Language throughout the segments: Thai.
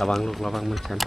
ระวังลูกระวังมันชัน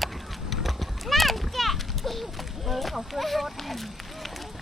นั่นแกะนี่ของขึ้นรถ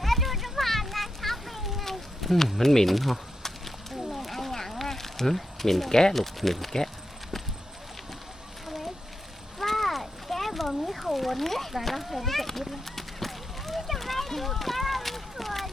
แล้วดูจะผ่านนะครับเป็นไงอืมมันเหม็นเหรอเป็นอะไรอย่างอะฮะเหม็นแกะลูกเหม็นแกะทำไมว่าแกะบ่มีขนแต่เราเคยไปเก็บยึดเลยจะไม่ดูแกะเรามีขน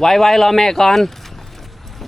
ไว้ไว้รอแม่ก่อน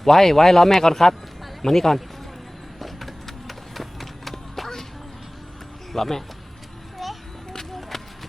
ไว้ไว้รอแม่ก่อนครับ มานี่ก่อนรอแม่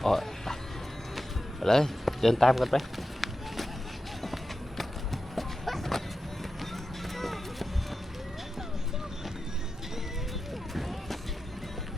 โอ้ยไปไปเลย เดินตามกันไป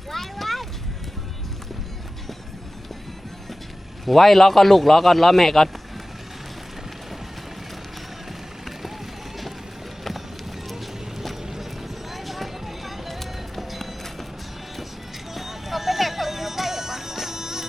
ไว้ไว้ไว้รอก่อนลูกรอก่อนรอแม่ก่อน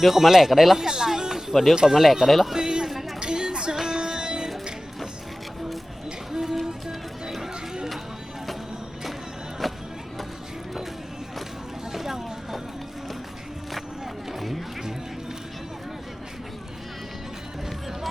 ดี๋ยวขอมาแหลกกันได้เหรอว่าเดี๋ยวขอมาแหลกกันได้เหรอ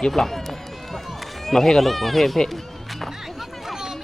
ยุบหลังมาเพ่กันลูกมาเพ่เพ่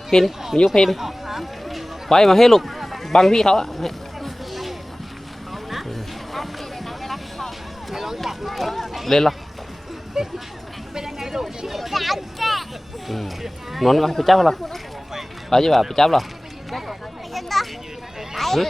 เพ่นี่มายุบเพ่นไปมาเพ่ลูกบังพี่เขาอะ lên lo จานแกะ ừ. nón con phải chấp lo phải chứ bà phải chấp lo ไปกันต่อ ừ.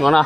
ngon à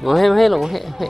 เหมือน ngon hết hết lục hết hết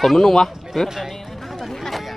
khổn muốn nung quá ừ?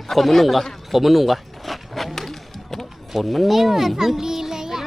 khổn muốn nung quá khổn muốn nung quá khổn muốn เหมือน nung ทำดีเลยอะ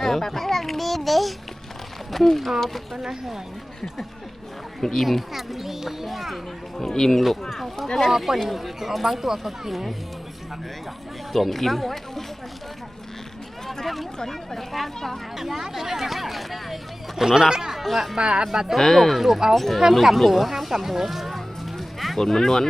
เออทำดี ดิอ๋อเป็นอาหารมันอิ่มทำดีมันอิ่มลูกเขาก็พอเปิ่นเอาบางตัวเขากินตัวมันอิ่มคนนั้นอะว่าบาบาโต๊ะอ่าลูบลูบเอาเออห้ามลูบกำลูหูบห้ามกำหูคนมันนวล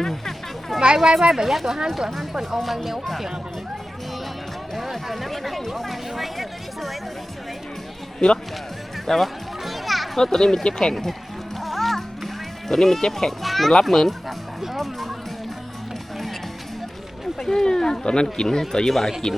ไว้ไว้ไว้แบบยาตัวห้ามตัวห้ามเปิ่นเอามาเลี้ยวเขียวเออตัวนั้นมันถูเอามาเลี้ยว นี่เหรอได้ปะเออตัวนี้มันเจ็บแข็ง ตัวนี้มันเจ็บแข็ง มันรับเหมือนจับกันเอนตัวนั้นกิน ตัวยี่บากิน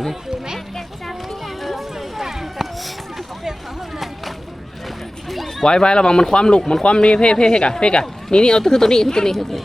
ไว้ไว้ระวังมันคว่ำลูก มันคว่ำนี่เพ่เพ่เพ่กะเพ่กะนี่นี่เอาตัวนตัวนี้ตัวนี้ตัวนี้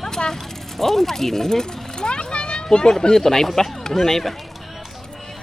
โอ้กินปุ๊บปุ๊บไปขึ้นตัวไหนปุ๊บไปไปขึ้นไหนไป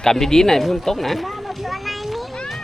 กำดีๆหน่อยเพิ่มตกนะนนี่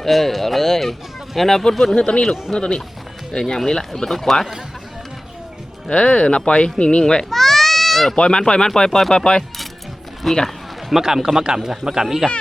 เออเอาเลยงั้นนะปุ๊บปุ๊บขึ้นตัวนี้ลูกขึ้นตัวนี้เออยามนี้ละเออมันต้องขวาเออน่ะปล่อยนิ่งๆไว้เออปล่อยมันปล่อยมันปล่อยปล่อยปล่อยปล่อยอีกอะมากำก็มากำกันมากำอีกอะ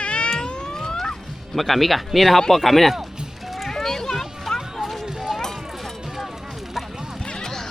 มากำอีกอะนี่นะครับปอกำไหมเนี่ย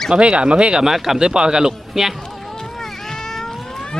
มาเพ่กะมาเพ่กะมากำตัวยปอกันลูกเนี่ย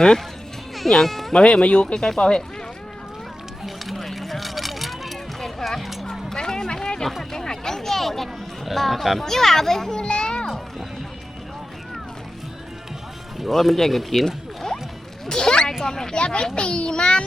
ฮะอิหยังมาเพ่มาอยู่ใกล้ๆปอเพ่ เป็นเออมาให้มาให้เดี๋ยวคนไปหาแก้มันวแย่กันเออมากำยี่หว่าเอาไปคืนแล้วโอ้ยมันแย่งกันกินอย่าไปตีมัน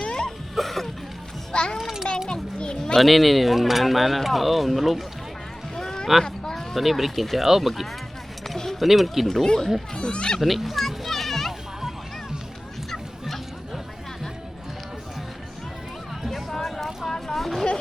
ฟังมันแบ่งกันกินตอนนี้นี่นี่มันมันมาแล้วโอ้มันมาลุมอะ ตอนนี้ไม่ได้กินแต่เออมากินตอนนี้มันกินดูเฮ้ยตอนนี้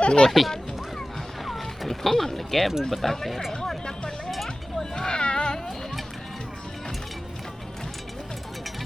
โอ้ยมันฮ้อนแกมันบตากแก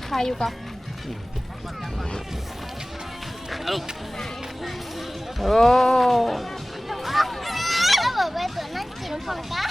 ใครอยู่ก็เอาลูกโอ้ถ้าบอกไปตัวนั่นกินของกัน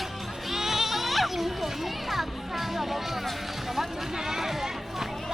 กินหัวไม่ตอบข้าวเราบอกว่า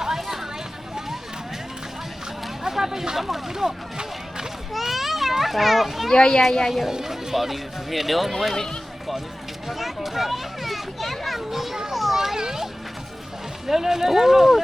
ร้อยร้อยแล้วก็ไปอยู่กับหมอที่ลู กแม่เจ้าเยอะแยะเยอะเยอะ bỏ đi Nè, đứa nó quay đi bỏ đi แกมันมีขนเร็วเร็วเร็วเร็ว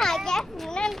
หาแก๊สอยู่นั่น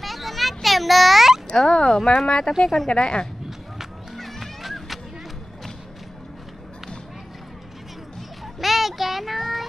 แม่ก็น่าเต็มเลย เออ มามาตะเพ่กันก็ได้อะแม่แกหน่อย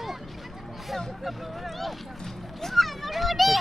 มาดูดิ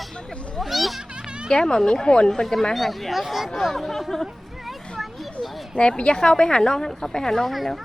แกหมอมีโหนเพิ่นจะมาหามันคือตัวนี้ตัวนี้ดิไหนไปอย่าเข้าไปหาน้องฮันเข้าไปหาน้องฮันแล้ว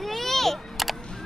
นี่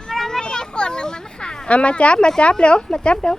มัน ไม่ใช่ขนหรือมันขาวอะมาจับมาจับเร็วมาจับเร็ว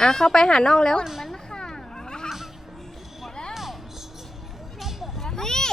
อะเข้าไปหาน้องเร็ว ขนมันขาวนี่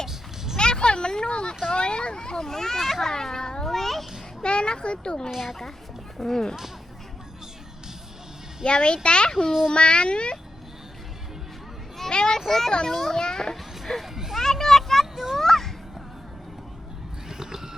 แม่ขนมันนุ่มตัวนึงขนมันขาวแม่นั่นคือตุ่มเมียกะอืมอย่าไปแตะหูมัน แม่มันคือตัวเมียแม่ดูจับดู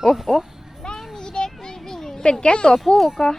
โอ้โอ้ แม่มีเด็กมีบิ่ง เป็นแก้ตัวผู้ก็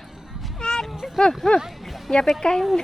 แม่ฮึ่มฮึ่มอย่าไปใกล้ มัน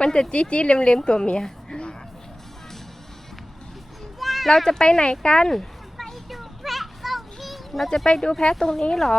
มันจะจี้จี้เล็มเล็มๆตัวเมีย เราจะไปไหนกันไปดูแพะตรงนี้เราจะไปดูแพะตรงนี้เหรอ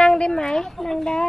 นั่งได้ไหม นั่งได้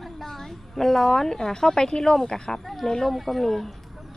มันร้อนมันร้อน อ่า เข้าไปที่ร่มกะครับ ในร่มก็มี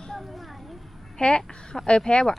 ต้นไม้แพะ เออ แพะว่ะ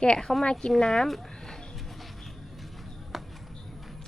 แกะเข้ามากินน้ำ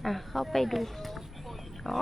อะเข้าไปดู อ๋อ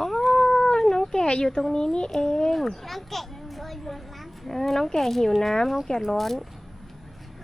น้องแกะอยู่ตรงนี้นี่เอง น้องแกะตัวอยู่นะเออน้องแกะหิวน้ำน้องแกะร้อน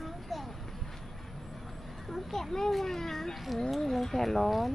น้องแกะน้องแกะไม่มาเออน้องแกะร้อน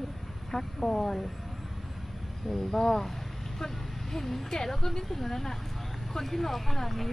พักก่อนเห็นบ่คนเห็นแกะแล้วก็นึกถึงอันนั้นอะ คนที่รอขนาดนี้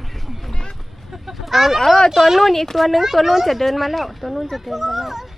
เอาเออตัวนู่นอีกตัวนึงตัวนู่นจะเดินมาแล้ว ตัวนู่นจะเดินมาแล้วยี่ห้อนี้ตัว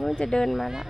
นู่นจะเดินมาแล้ว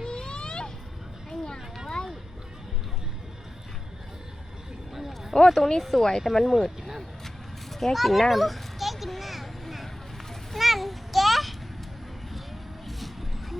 นี่อันอย่างไว้โอ้ ตรงนี้สวยแต่มันมืด แกกินน้แกะกินน้ำนั่นแกะ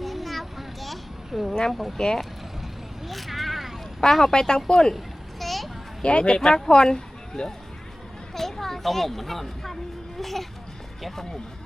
นี่น้ำของแกะำอืมน้ำของแกนี่ค่ะป้าเขาไปตังปุ้นเฮ้ยแกจะพักผ่อนเดี๋ยวเฮ้ยพอข้าวหอมมันห่อนพันแก้ข้าวหอมตั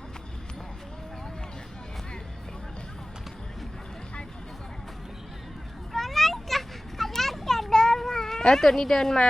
เออตัวนี้เดินมา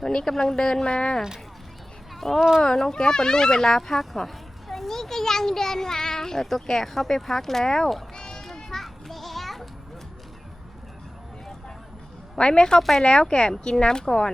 ตัวนี้กำลังเดินมา โอ้น้องแกเป็นลูกเวลาพักเหรอตัวนี้ก็ยังเดินมา เออตัวแกะเข้าไปพักแล้วมันพระแล้วไว้ไม่เข้าไปแล้วแกะกินน้ำก่อน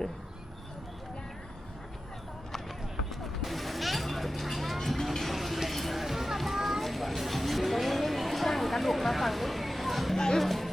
มา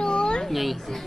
ดูไง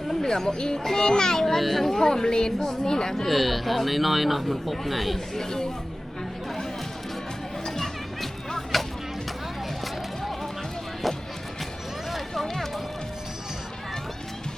มันเหลือหมดอีกในไหนวะทั้งพร้อมเลนพร้อมนี่นะเอออันน้อยๆเนาะมันพกไง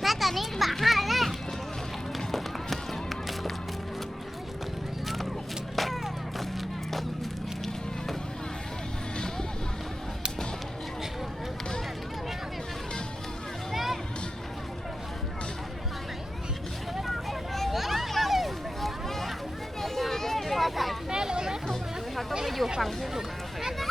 แม่ตอนนี้บาห้าแล้ว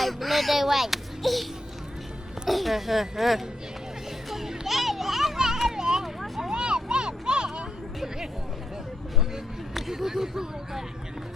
ได้เลยได้ไว้อ่าฮะฮะ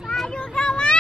ปลาอยู่กับไว้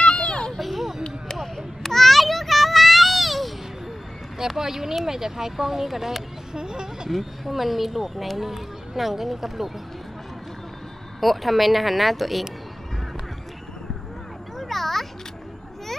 ปลาอยู่กับไว้แต่พออยู่นี่ไม่จะถ่ายกล้องนี่ก็ได้อืมให้มันมีลูกในนี่หนังก็นี่กับลูกโอ้ทำไมนะหันหน้าตัวเอง ดูเหรอฮะ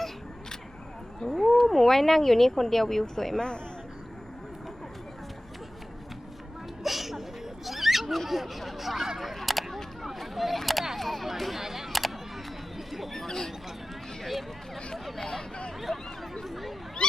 โอ้หมูไว้นั่งอยู่นี่คนเดียววิวสวยมาก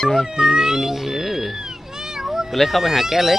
มไงนี่ไงนี่ไงเออไปเลยเข้าไปหาแก้เลย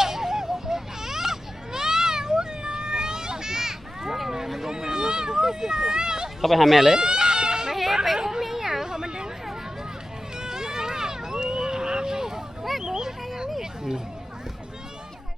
เข้าไปหาแม่เลยแม่